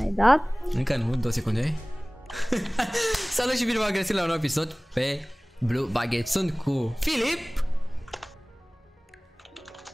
Ai dat? Încă nu, două secunde. Salut și bine v-am găsit la un nou episod pe Blue Baguette. Sunt cu Filip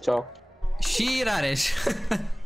Ciao. și Rareș.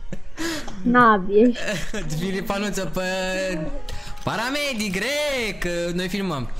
Nabi, ești. Filip anunță pe paramedic grec, că noi filmăm.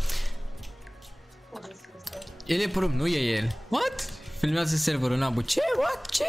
El e porum, nu e el. What? Filmează serverul Nabu. Ce? What? Ce?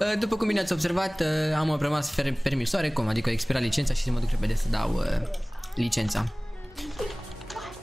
Uh, După cum bine ați observat, uh, am rămas fer- permisoare, cum adică expirat licența și mă duc repede să dau uh, licența.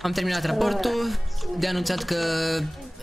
Am terminat raportul, de anunțat că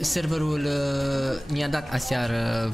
serverul uh, mi-a dat aseară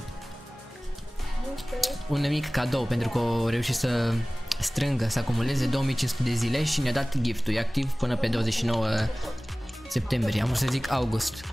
un mic cadou pentru că au reușit să strângă, să acumuleze 2500 de zile și ne-a dat giftul. E activ până pe 29 septembrie, am vrut să zic august.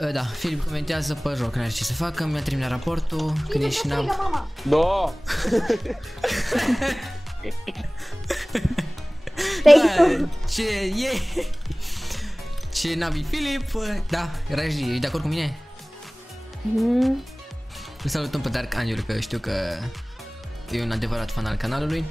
Uh, Da, Filip comentează pe joc, n-are ce să facă, mi-a terminat raportul, când ești n Da! Take Da, ce e? Ce navi Filip? Da, Raji, ești de acord cu mine? Mm, Îl salutăm pe Dark Angel că știu că e un adevărat fan al canalului.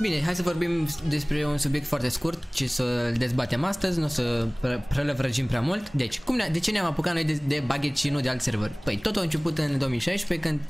Bine, hai să vorbim despre un subiect foarte scurt ce să-l dezbatem astăzi, nu o să pre- prelevrăgim prea mult. Deci, cum ne de ce ne-am apucat noi de, de baguette și nu de alt server? Păi, totul a început în 2016 când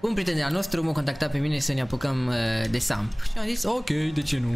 un prieten al nostru m-a contactat pe mine să ne apucăm uh, de SAMP. Și am zis, ok, de ce nu?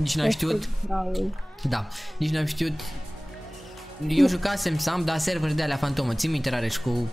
Nici n-am știut Raul. da, nici n-am știut Eu jucasem Sam, dar server de alea fantomă Țin minte rareș și cu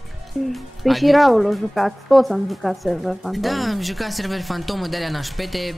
Păi și Adică- Raul a jucat, toți am jucat server Phantom. Da, am jucat server fantomă de alea nașpete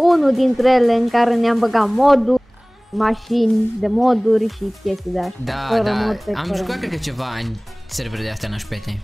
Unul dintre ele în care ne-am băgat moduri, mașini de moduri și chestii de așa. Da, fără da, mod pe am fără jucat mod. cred că ceva ani server de astea nașpete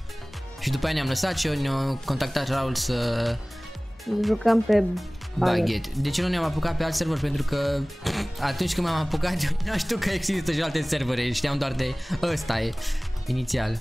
Și după aia ne-am lăsat și eu ne-a contactat Raul să Jucăm pe baghet. Baguette De ce nu ne-am apucat pe alt server? Pentru că atunci când m-am apucat eu nu știu că există și alte servere Știam doar de ăsta e inițial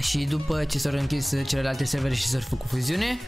Și după ce s-au închis celelalte servere și s-au făcut fuziune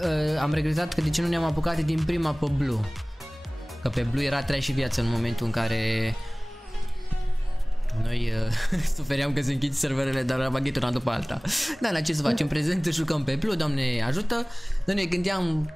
uh, Am regretat că de ce nu ne-am apucat din prima pe Blue Că pe Blue era trai și viață în momentul în care noi uh, sufeream că se închid serverele, dar la baguette una după alta. Da, la ce să facem? În prezent jucăm pe Blue, Doamne ajută. Noi ne gândeam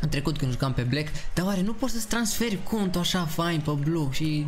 în trecut când jucam pe Black, dar oare nu poți să-ți transferi contul așa fain pe Blue și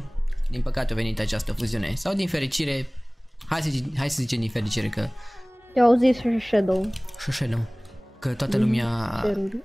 din păcate a venit această fuziune. Sau din fericire, hai să, zi- hai să zicem din fericire că Te-au auzit și Shadow. șoșelă, că toată lumea Deruri.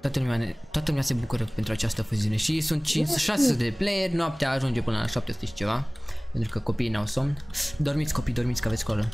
Toată lumea, ne- toată lumea se bucură pentru această fuziune și sunt 5, 600 de player, noaptea ajunge până la 700 și ceva, pentru că copiii n-au somn. Dormiți copii, dormiți că aveți școală.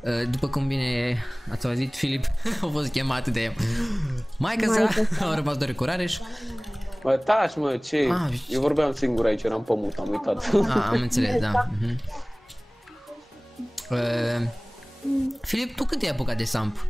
Uh, După cum bine ați auzit, Filip a fost chemat de maică Maică sa, au rămas doar cu Rareș. Mă, taci, mă, ce? Ah, Eu vorbeam singur aici, eram pe mut, am uitat. Ah, am înțeles, da. mhm. Uh, Filip, tu când te-ai apucat de Samp?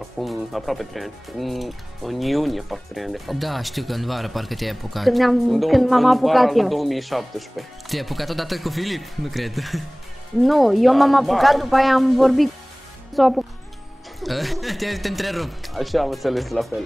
Acum aproape 3 ani. În, în iunie fac 3 ani, de fapt. Da, știu că în vară parcă te-ai apucat. Când, ne-am, În, când m-am în apucat vara lui eu. 2017. Te-ai apucat odată cu Filip? Nu cred. Nu, eu Da, m-am da. apucat, după aia am vorbit cu s-o apucat. te, te întrerup. Așa am înțeles la fel.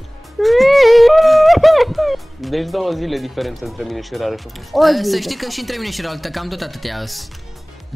Deci două zile diferență între mine și Rareș și O Uh, zi. Să știi că și între mine și Raul, cam tot atâtea azi.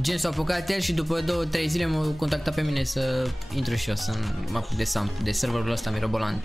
Gen s-a apucat el și după 2-3 zile m-a contactat pe mine să intru și eu, să mă apuc de SAMP, de serverul ăsta mirobolant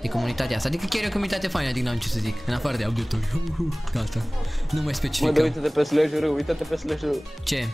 de comunitatea asta. Adică chiar e o comunitate faină, adică n-am ce să zic, în afară de auditori. Gata, nu mai Mă, specificăm. de uite-te pe slash -ul, uite-te pe slash -ul. Ce?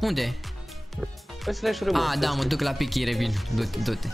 Unde? Pe slash -ul, Ah, da, mă duc la pichi, revin. Du-te, du-te.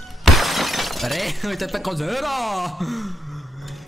Re, uite pe Cozera!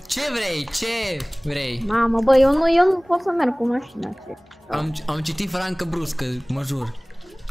Ce vrei? Ce vrei? Mamă, bă, eu nu, eu nu pot să merg cu mașina aceea. Am, am citit francă bruscă, mă jur.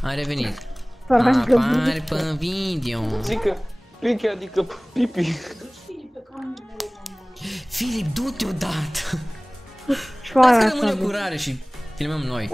Am revenit. Francă Apare pe video. Zic că pipi adică pipi. Filip, du-te odată. Șoara Hai să rămâne asta. cu rare și filmăm noi.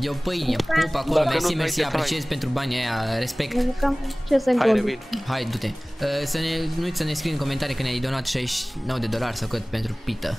E o pâine, pup acolo, Dacă mersi, nu, mersi, hai să apreciez pentru banii aia, respect. Ne jucăm ce Hai, secunde. revin. Hai, du-te. Uh, să ne, nu uiți să ne scrii în comentarii că ne-ai donat 69 de dolari sau cât pentru pită.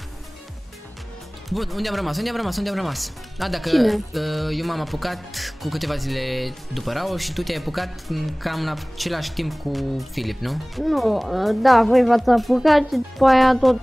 Bun, unde am rămas? Unde am rămas? Unde am rămas? A, dacă Cine? uh, eu m-am apucat cu câteva zile după Raul și tu te-ai apucat în cam în același timp cu Filip, nu? Nu, da, voi v-ați apucat și după aia tot...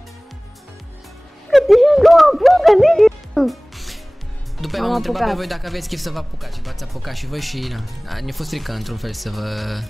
După aia M-am m-am întrebat pe apucat. voi dacă aveți chef să vă apucați și v-ați apucat și voi și na, a- ne-a fost frică într-un fel să vă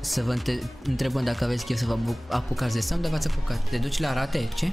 să vă înte- întrebăm dacă aveți chef să vă apu- apucați de somn, dar v-ați apucat. Te duci la rate? Ce?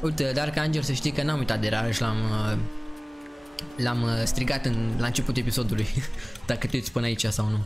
Uite, Dark Angel să știi că n-am uitat de Rareș, l-am uh, l-am uh, strigat în, la începutul episodului, dacă te uiți până aici sau nu.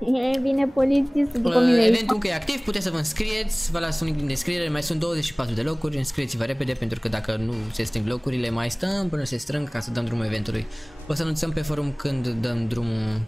E, vine polițistul după Uh, mine aici. eventul încă e activ, puteți să vă înscrieți, vă las un link din descriere, mai sunt 24 de locuri, înscrieți-vă repede pentru că dacă nu se strâng locurile, mai stăm până se strâng ca să dăm drumul eventului. O să anunțăm pe forum când dăm drumul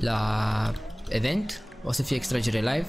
la event, o să fie extragere live,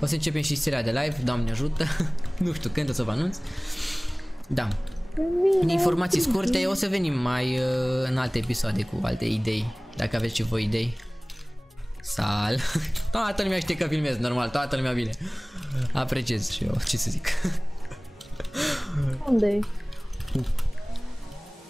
o să începem și seria de live, Doamne ajută, nu știu când o să vă anunț. Da, Vine informații scurte, o să venim mai uh, în alte episoade cu alte idei, dacă aveți și voi idei. Sal. Toată lumea știe că filmez, normal, toată lumea vine. Apreciez și eu, ce să zic. Unde e?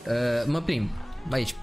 Uh, mă plimb, aici.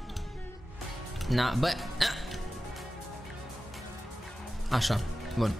Na, bă, na. Așa, bun.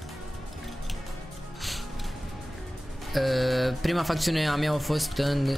Uh, prima facțiune a mea a fost în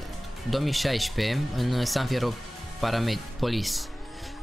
2016 în San Fierro Paramed Police.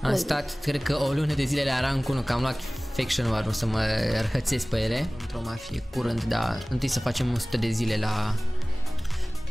Am Oi. stat, cred că o lună de zile la rank 1, că am luat Faction War, o să mă răhățesc pe ele. Într-o mafie curând, dar întâi să facem 100 de zile la...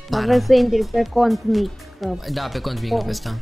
Mă Para. vreți să intri pe cont mic. Că Da, pe cont mic Oh. pe ăsta.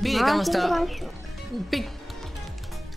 Bine, n-am cam asta... intrat și eu. Pic.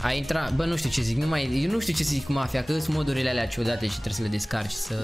A intrat, bă, nu știu ce zic, nu mai, eu nu știu ce să zic cu mafia, că sunt modurile alea ciudate și trebuie să le descarci să...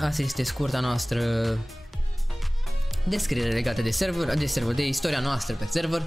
Asta este scurta noastră descriere legată de server, de server, de istoria noastră pe server.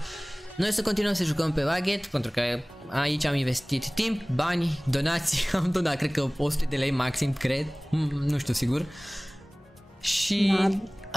Noi o să continuăm să jucăm pe Baget, pentru că aici am investit timp, bani, donații, am donat cred că 100 de lei maxim, cred, Mm, nu știu sigur. Și Da.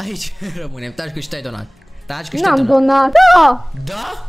aici rămânem, taci că și tu ai donat. Taci că și tu ai N-am donat. donat. Da! Da?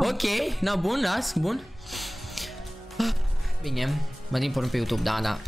Da. Ok, na bun, las, bun. Ah, Bine, mă din porun pe YouTube, da, da.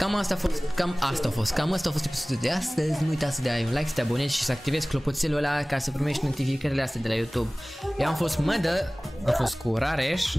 Cam asta a fost, cam asta a fost, cam asta a fost episodul de astăzi. Nu uita să dai un like, să te abonezi și să activezi clopoțelul ăla ca să primești notificările astea de la YouTube. Eu am fost Mădă, am fost cu Rareș.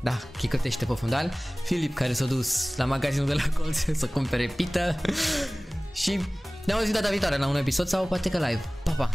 Da, chicătește pe fundal. Filip care s-a dus la magazinul de la colț să cumpere pită. Și ne auzim data viitoare la un episod sau poate că live. Pa, pa!